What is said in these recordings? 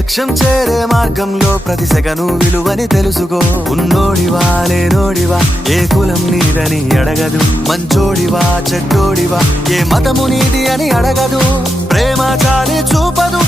లక్ష్యం చేరే మార్గంలో ప్రతి సెగను విలువని తెలుసుకో. ఉన్నోడివా లేనోడివా ఏ కులం నీదని అడగదు. మంచోడివా చెడ్డోడివా ఏ మతము నీది అని అడగదు. ప్రేమ చాలి చూపదు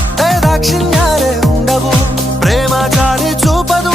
దాక్షిణ్యాలే ఉండవు. ప్రేమ చాలి చూపదు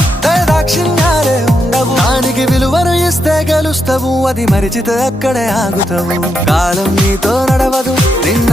దాక్షిణ్యాలే ఉండవు. దానికి విలువను ఇస్తే గెలుస్తావు అది మరిచితే అక్కడే ఆగుతావు. కాలం నీతో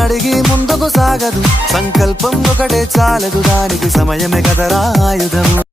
అడిగి ముందుకు సాగదు. సంకల్పం ఒకటే చాలదు. దానికి సమయమే కదరా ఆయుధము